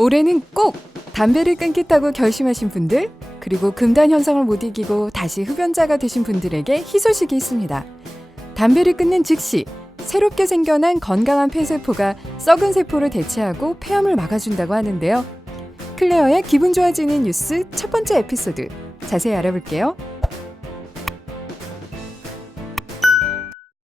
올해는 꼭 담배를 끊겠다고 결심하신 분들, 그리고 금단 현상을 못 이기고 다시 흡연자가 되신 분들에게 희소식이 있습니다. 담배를 끊는 즉시 새롭게 생겨난 건강한 폐세포가 썩은 세포를 대체하고 폐암을 막아준다고 하는데요. 클레어의 기분 좋아지는 뉴스 첫 번째 에피소드 자세히 알아볼게요.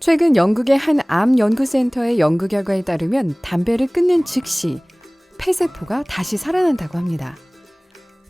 최근 영국의 한 암 연구센터의 연구 결과에 따르면 담배를 끊는 즉시 폐세포가 다시 살아난다고 합니다.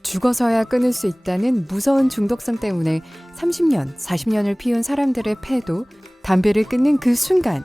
죽어서야 끊을 수 있다는 무서운 중독성 때문에 30년, 40년을 피운 사람들의 폐도 담배를 끊는 그 순간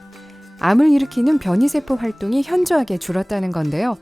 암을 일으키는 변이세포 활동이 현저하게 줄었다는 건데요.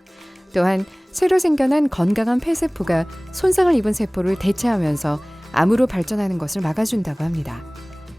또한 새로 생겨난 건강한 폐세포가 손상을 입은 세포를 대체하면서 암으로 발전하는 것을 막아준다고 합니다.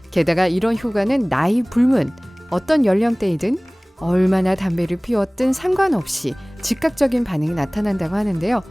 게다가 이런 효과는 나이 불문, 어떤 연령대이든 얼마나 담배를 피웠든 상관없이 즉각적인 반응이 나타난다고 하는데요.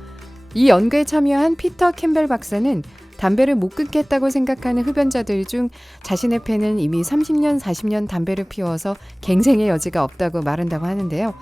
이 연구에 참여한 피터 캠벨 박사는 담배를 못 끊겠다고 생각하는 흡연자들 중 자신의 폐는 이미 30년, 40년 담배를 피워서 갱생의 여지가 없다고 말한다고 하는데요.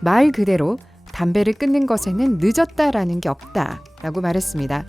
말 그대로 담배를 끊는 것에는 늦었다라는 게 없다라고 말했습니다.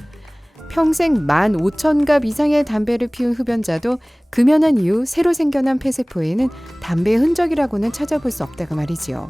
평생 15,000갑 이상의 담배를 피운 흡연자도 금연한 이후 새로 생겨난 폐세포에는 담배의 흔적이라고는 찾아볼 수 없다고 말이지요.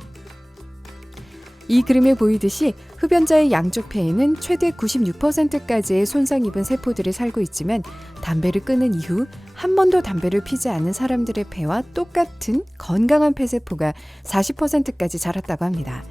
이 그림에 보이듯이 흡연자의 양쪽 폐에는 최대 96%까지의 손상 입은 세포들이 살고 있지만 담배를 끊은 이후 한 번도 담배를 피지 않은 사람들의 폐와 똑같은 건강한 폐세포가 40%까지 자랐다고 합니다.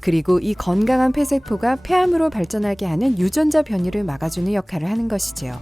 그리고 이 건강한 폐세포가 폐암으로 발전하게 하는 유전자 변이를 막아주는 역할을 하는 것이지요.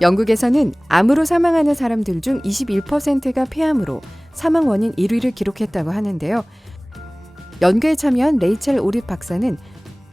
영국에서는 암으로 사망하는 사람들 중 21%가 폐암으로 사망 원인 1위를 기록했다고 하는데요. 연구에 참여한 레이첼 오립 박사는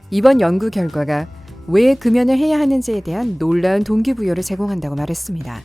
이번 연구 결과가 왜 금연을 해야 하는지에 대한 놀라운 동기부여를 제공한다고 말했습니다.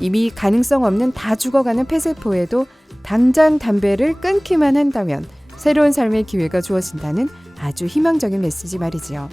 이미 가능성 없는 다 죽어가는 폐세포에도 당장 담배를 끊기만 한다면 새로운 삶의 기회가 주어진다는 아주 희망적인 메시지 말이지요.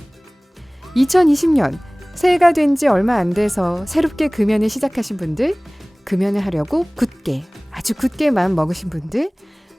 2020년 새해가 된 지 얼마 안 돼서 새롭게 금연을 시작하신 분들, 금연을 하려고 굳게, 아주 굳게 마음 먹으신 분들,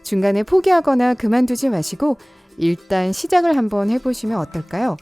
중간에 포기하거나 그만두지 마시고 일단 시작을 한번 해보시면 어떨까요?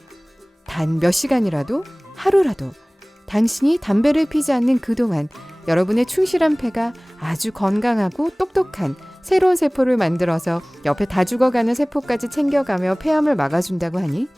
단 몇 시간이라도, 하루라도 당신이 담배를 피지 않는 그동안 여러분의 충실한 폐가 아주 건강하고 똑똑한 새로운 세포를 만들어서 옆에 다 죽어가는 세포까지 챙겨가며 폐암을 막아준다고 하니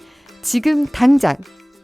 지금 당장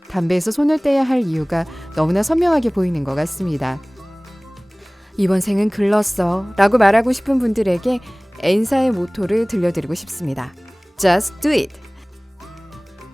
담배에서 손을 떼야 할 이유가 너무나 선명하게 보이는 것 같습니다. 이번 생은 글렀어 라고 말하고 싶은 분들에게 엔사의 모토를 들려드리고 싶습니다. Just do it!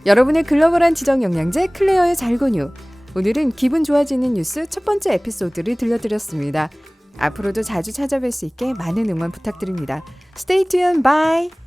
여러분의 글로벌한 지정 영양제 클레어의 잘곤유 오늘은 기분 좋아지는 뉴스 첫 번째 에피소드를 들려드렸습니다. 앞으로도 자주 찾아뵐 수 있게 많은 응원 부탁드립니다. Stay tuned. Bye.